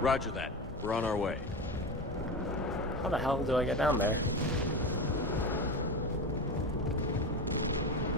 Roger that. We're on our way. How the hell do I get down there?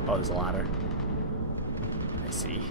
Oh, there's a ladder. I see.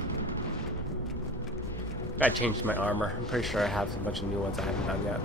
I changed my armor. I'm pretty sure I have a bunch of new ones I haven't done yet.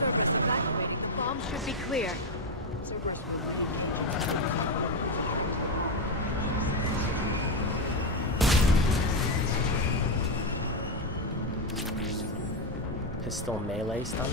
Cerberus evacuating. The bomb should be clear. Cerberus. Pistol melee stun.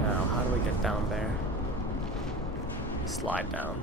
Now, how do we get down there? Slide down.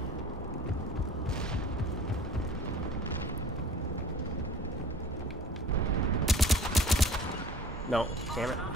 No, damn it.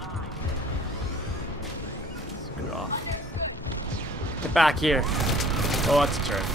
Get back here. Oh, that's a turret.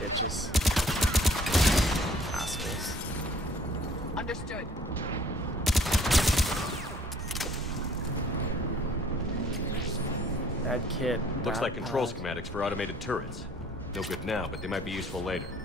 Bitches. Assholes. Understood. That kid. Looks bad like control pals. schematics for automated turrets. No good now, but they might be useful later.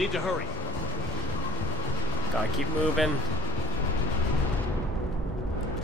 Need to hurry. Gotta keep moving.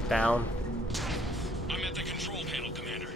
Down. I'm at the control panel, Commander.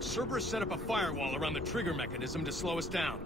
Cerberus set up a firewall around the trigger mechanism to slow us down.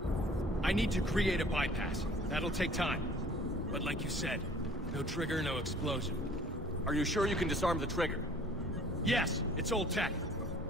I need to create a bypass. That'll take time. But like you said, no trigger, no explosion. Are you sure you can disarm the trigger? Yes, it's old tech.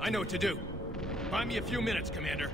I know what to do. Buy me a few minutes, Commander.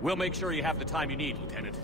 We'll make sure you have the time you need, Lieutenant.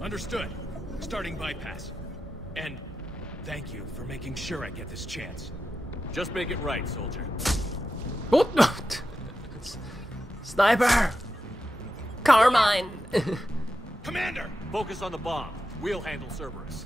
Understood. Starting bypass. And thank you for making sure I get this chance. Just make it right, soldier. Oh, no. Sniper! Carmine! Commander! Focus on the bomb. We'll handle Cerberus.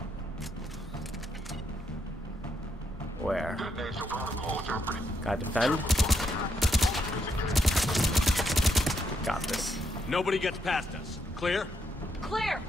Where? Gotta defend. Got this. Nobody gets past us. Clear? Clear.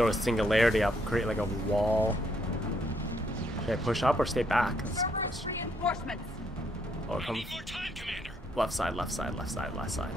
Throw a singularity up, create like a wall. Should I push up or stay back? That's the question. reinforcements. Oh, come I comes need more time, Commander. left side, left side, left side, left side.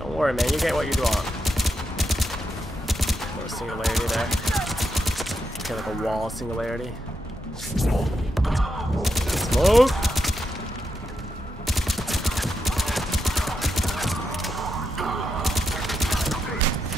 Don't worry, man. You get what you want. Throw a singularity there. Okay, like a wall singularity. Smoke.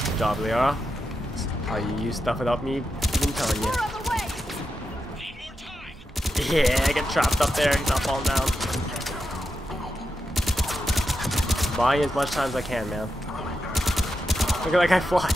Good job, Liara. How you use stuff without me even telling you. We're on the way. Need more time. Yeah, I get trapped up there. He's not falling down. Buying as much time as I can, man. Look at that guy fly.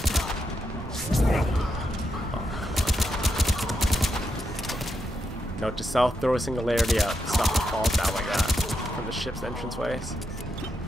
Note to self, throw a singularity out. Stop that falls down like that from the ship's entranceways.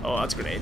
Oh, that's a grenade.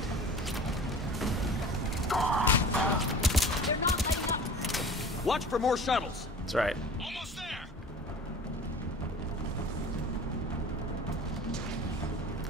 Watch for more shuttles. That's right. Almost there.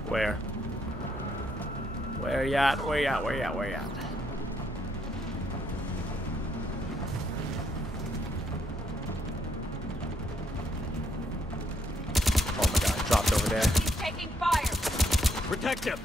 Where? Where you at? Where you at? Where you at? Where you at? Oh my god, dropped over there. He's taking fire. Protect him.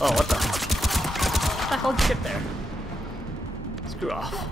Oh, what the? How the hell did you get there? Screw off.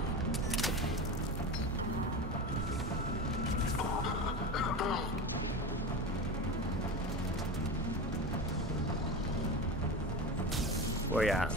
Oh, Where you at?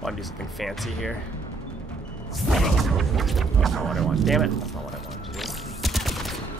Want to do something fancy here? That's not what I want. Damn it. That's not what I wanted to do.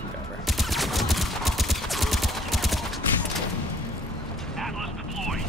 Whatever. Atlas deployed.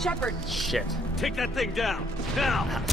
Shepard. Shit. Take that thing down. Now.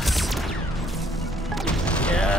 Yeah.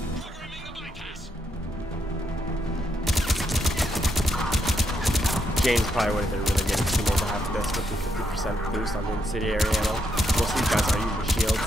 James probably would have been really good teammate after this with the 50% boost on the incendiary ammo. Most of these guys are using shields.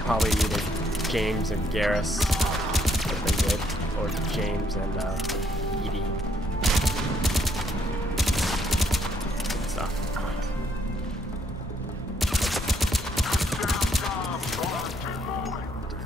Probably either James and Garrus have been good, or James and uh, EDI.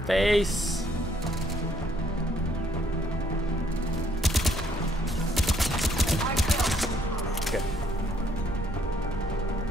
Face.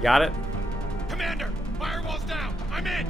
Got it? Commander, firewall's down. I'm in.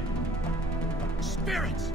Spirits.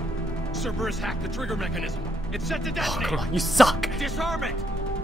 Cerberus hacked the trigger mechanism. It's set to oh, detonate. Come on, you suck! Disarm it.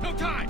No time.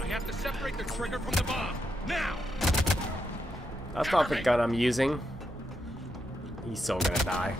I have to separate the trigger from the bomb. Now. That's not the gun I'm using. He's so gonna die.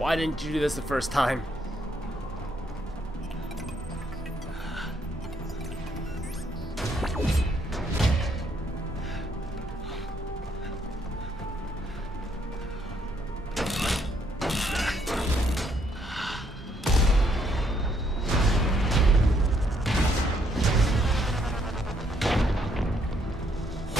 Why didn't you do this the first time?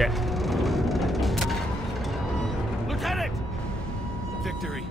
Shit. Lieutenant! Victory.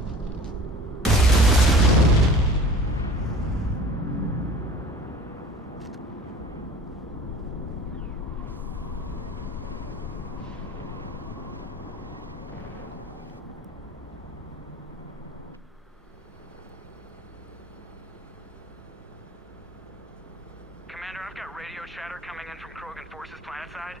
Got radio chatter coming in from Krogan forces planetside.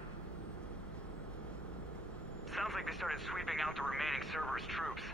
Sounds like they started sweeping out the remaining Cerberus troops.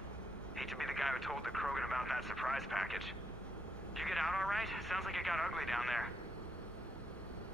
Hate to be the guy who told the Krogan about that surprise package. You get out all right? Sounds like it got ugly down there.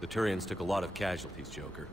The Turians took a lot of casualties, Joker.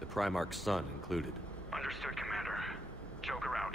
The Primarch's son included. Understood, Commander. Joker out.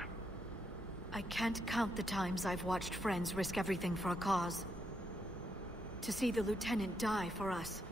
I can't count the times I've watched friends risk everything for a cause. To see the lieutenant die for us,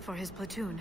for his platoon,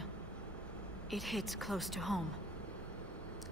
it hits close to home.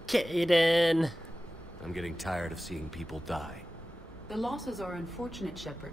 Kaden. I'm getting tired of seeing people die. The losses are unfortunate, Shepard,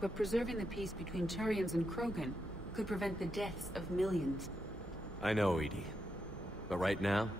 but preserving the peace between Turians and Krogan could prevent the deaths of millions. I know, EDI. But right now,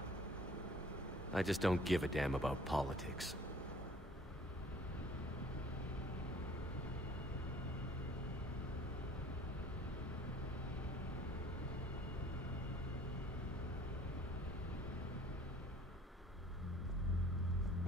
I just don't give a damn about politics.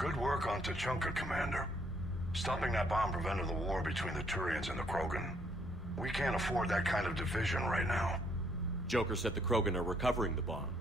Good work on Tuchanka, Commander. Stopping that bomb prevented the war between the Turians and the Krogan. We can't afford that kind of division right now. Joker said the Krogan are recovering the bomb.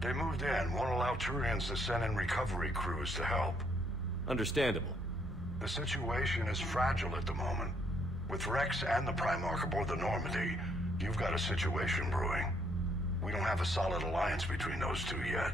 They moved in, won't allow Turians to send in recovery crews to help. Understandable. The situation is fragile at the moment. With Wrex and the Primarch aboard the Normandy, you've got a situation brewing. We don't have a solid alliance between those two yet.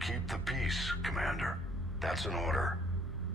Keep the peace, Commander. That's an order.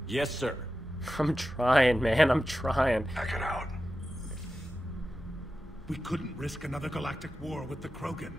Yes, sir. I'm trying, man. I'm trying. Pack it out. We couldn't risk another galactic war with the Krogan.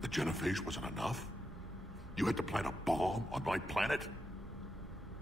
The genophage wasn't enough? You had to plant a bomb on my planet?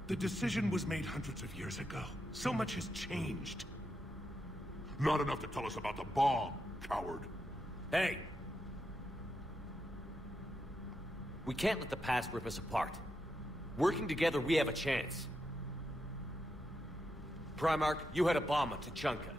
The decision was made hundreds of years ago. So much has changed. Not enough to tell us about the bomb, coward. Hey! We can't let the past rip us apart. Working together, we have a chance. Primarch, you had a bomb at Tuchanka.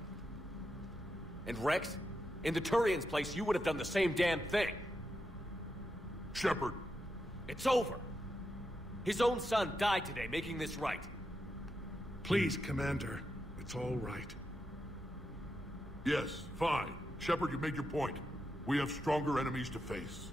And Wrex, in the Turian's place, you would have done the same damn thing. Shepard, It's over. His own son died today, making this right. Please, Commander. It's all right. Yes, fine. Shepard, you made your point. We have stronger enemies to face.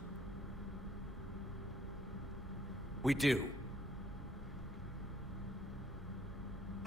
We do.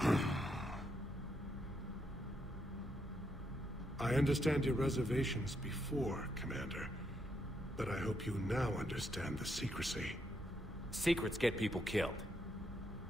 I understand your reservations before, Commander. But I hope you now understand the secrecy. Secrets get people killed.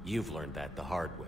You've learned that the hard way.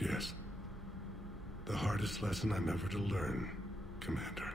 Yes. The hardest lesson I'm ever to learn, Commander.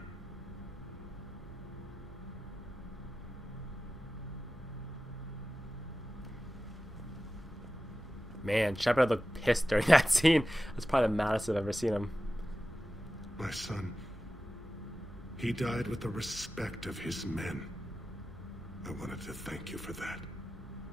Man, Shepard looked pissed during that scene. That's probably the maddest I've ever seen him. My son, he died with the respect of his men. I wanted to thank you for that.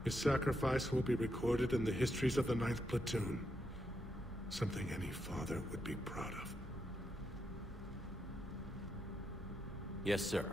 His sacrifice will be recorded in the histories of the 9th Platoon. Something any father would be proud of. Yes, sir.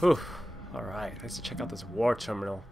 Whew. Alright, let's check out this war terminal.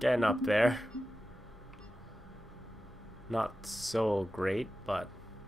Getting up there. Not so great, but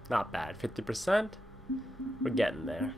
not bad. 50%? We're getting there.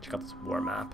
Check out this war map.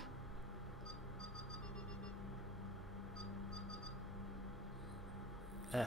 Uh.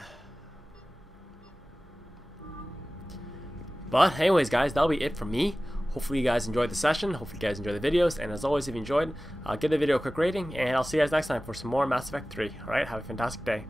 But anyways, guys, that'll be it from me. Hopefully you guys enjoyed the session. Hopefully you guys enjoyed the videos. And as always, if you enjoyed, uh, give the video a quick rating. And I'll see you guys next time for some more Mass Effect 3. Alright, have a fantastic day.